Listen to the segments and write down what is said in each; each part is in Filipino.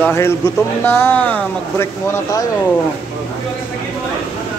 Dahil gutom na, mag-break muna tayo.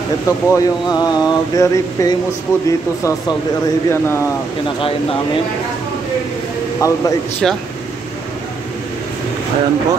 Ito po yung ah, very famous po dito sa Saudi Arabia na kinakain namin. Albaik siya. Ayan po.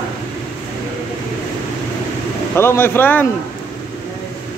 Hello my friend.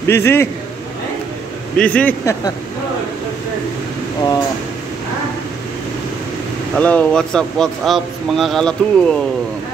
Busy? Busy? oh. Hello, what's up, what's up mga kalatul?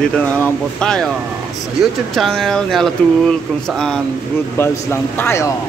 Dito na naman po tayo sa YouTube channel ni Alatul kung saan good vibes lang tayo.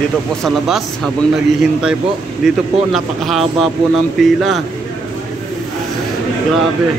Dito po sa labas habang naghihintay po. Dito po napakahaba po ng pila. Grabe.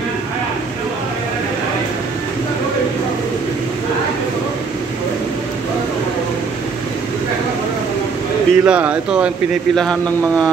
Pila, ito ang pinipilahan ng mga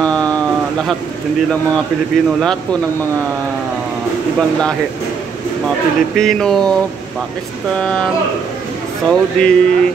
lahat, hindi lang mga Pilipino, lahat po ng mga ibang lahi. Mga Pilipino, Pakistan, Saudi,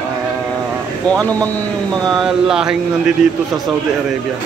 ah, kung ano mang mga lahing nandito sa Saudi Arabia.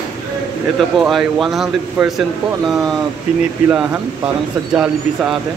Ito po ay 100% po na pinipilahan, parang sa Jollibee sa atin.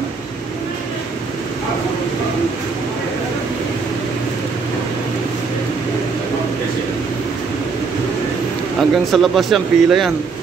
Hanggang sa labas yan, pila yan.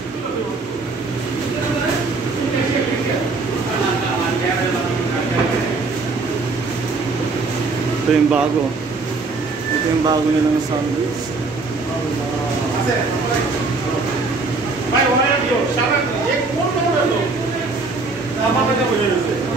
Ito yung bago. Ito yung bago nilang sandwich.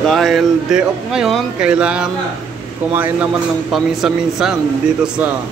Dahil day off ngayon, kailangan kumain naman ng paminsan-minsan dito sa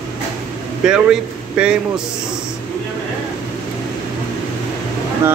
very famous na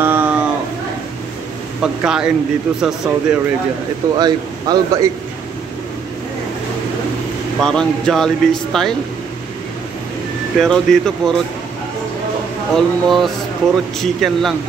pagkain dito sa Saudi Arabia. Ito ay albaik. Parang Jollibee style. Pero dito puro almost puro chicken lang.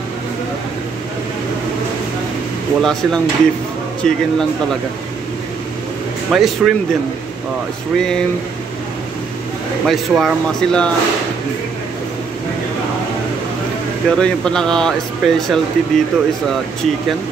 Wala silang beef, chicken lang talaga. May shrimp din. Uh, shrimp. May shawarma sila. Pero yung pinaka-specialty dito is uh, chicken.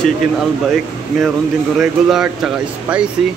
Chicken albaik. Meron din regular, tsaka spicy.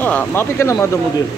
Ah, mapi ka na madamo din.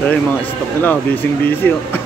Eh, yung mga stock nila, busy busy oh.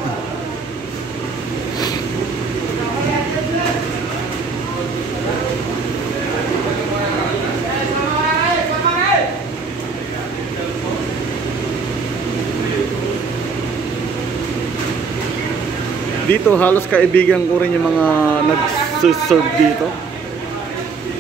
Dito halos kaibigan ko rin yung mga nag-serve dito.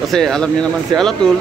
Kasi alam niyo naman si Alatul,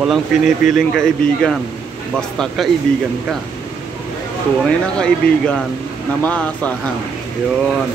walang pinipiling kaibigan. Basta kaibigan ka. Tunay na kaibigan na maasahan. Yun.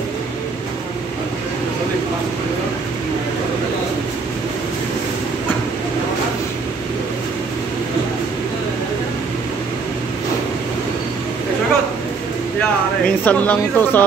Minsan lang to sa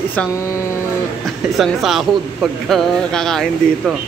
isang isang sahod pagka kakain dito.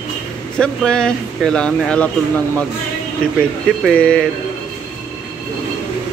Siyempre, kailangan ni Alatul ng magtipid-tipid.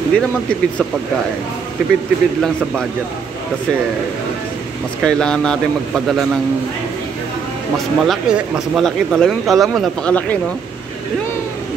Hindi naman tipid sa pagkain. Tipid-tipid lang sa budget. Kasi mas kailangan natin magpadala ng mas malaki. Mas malaki talagang kala mo, napakalaki, no? Yung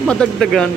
madagdagan.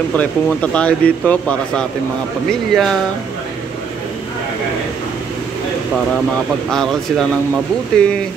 Siyempre, pumunta tayo dito para sa ating mga pamilya. Para makapag-aral sila ng mabuti.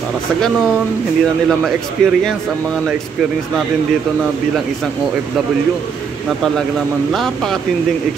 Para sa ganun, hindi na nila ma-experience ang mga na-experience natin dito na bilang isang OFW na talaga naman napakatinding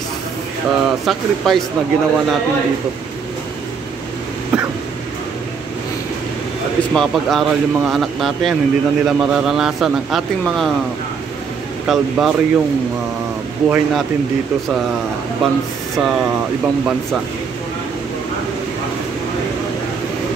uh, sacrifice na ginawa natin dito. At least makapag-aral yung mga anak natin, hindi na nila mararanasan ang ating mga kalbaryong uh, buhay natin dito sa bansa, ibang bansa.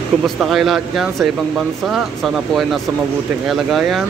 Kumusta kayo lahat dyan sa ibang bansa? Sana po ay nasa mabuting kalagayan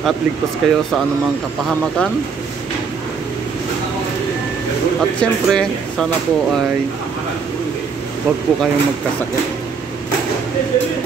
at ligtas kayo sa anumang kapahamakan. At siyempre, sana po ay huwag po kayong magkasakit.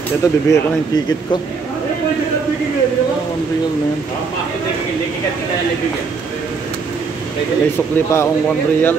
Ito, bibigay ko na yung ticket ko. Oh, unreal man. kaibigan. May sukli pa akong 1 real.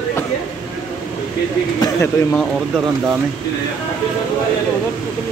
Ito yung mga order, ang dami.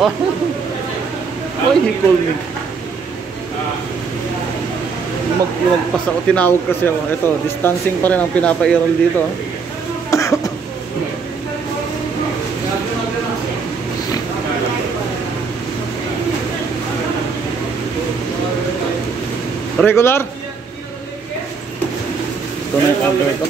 Oh. Why he called me? Mag, magpas ako, tinawag kasi ako. Ito, distancing pa rin ang pinapairal dito. ah. Regular? Ito na yung order ko.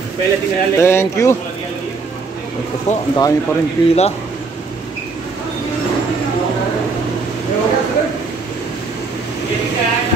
Thank you. Ito po, ang dami pa rin pila.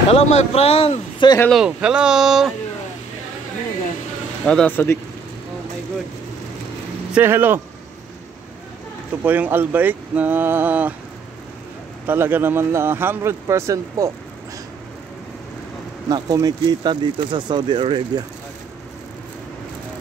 Hello my friend. Say hello. Hello. Ada Sadik. Oh my god. Say hello. Ito po yung Albaik na talaga naman na 100% po na kumikita dito sa Saudi Arabia.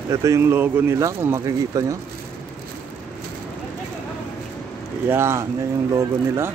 Ito yung logo nila kung makikita nyo. Yan, yan yung logo nila.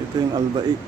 Ito yung Albaik.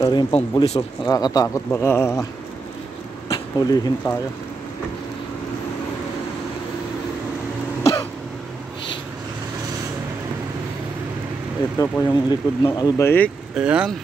Pero yung pang pulis oh, nakakatakot baka hulihin tayo. Ito po yung likod ng Albaik. Ayan.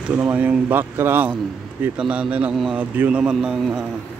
Ito naman yung background. Kita natin ang uh, view naman ng uh,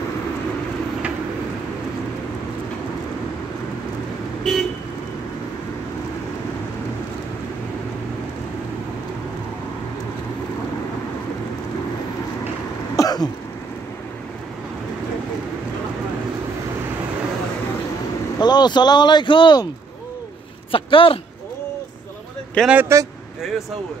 Hello, salam alaikum. Oh. Sakkar? Oh, salam alaikum. Can I take? Yes, sawal.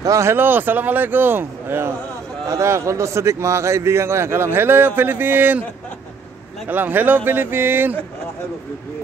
Kalang ah, hello, salam alaikum. Ayan. Ada Kondo Sadik mga kaibigan ko yan. Kalang hello Philippines. Kalam, hello Philippine.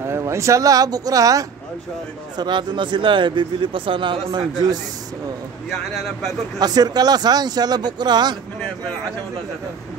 Aywa, inshallah ah, bukra ha. Sarado na sila eh. Bibili pa sana ako ng juice. Oh. Asir ka las ha. Inshallah bukra ha.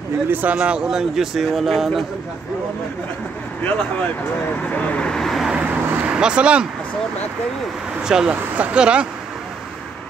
Bibili sana ako ng juice eh. Wala na. يلا حبايبي Masalam. اصور معك كريم Inshallah. Sakar ha.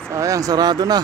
Sayang, sarado na.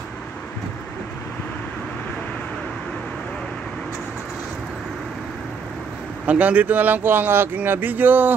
Hanggang dito na lang po ang aking uh, video.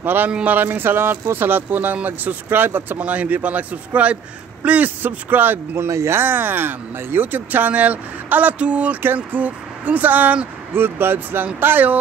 Maraming maraming salamat po sa lahat po ng nag-subscribe at sa mga hindi pa nag-subscribe. Please subscribe muna yan. May YouTube channel, Alatul Can Cook, kung saan good vibes lang tayo.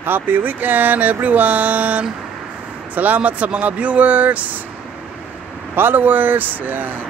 Happy weekend everyone. Salamat sa mga viewers, followers, yan.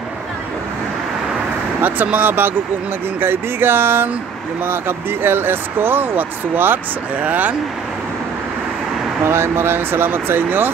At sa mga bago kong naging kaibigan, yung mga ka-BLS ko, what's what's, ayan. Maraming maraming salamat sa inyo.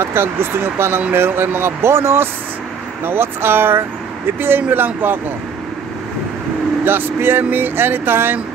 At kung gusto nyo pa ng meron kayong mga bonus na what's are, i-PM nyo lang po ako. Just PM me anytime.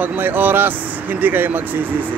Pag may oras, hindi kayo magsisisi.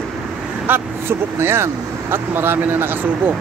At subok na yan. At marami na nakasubok.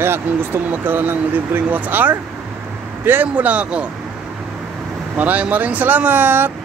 Kaya kung gusto mo magkaroon ng libreng watch hour, PM mo lang ako. Maraming maraming salamat!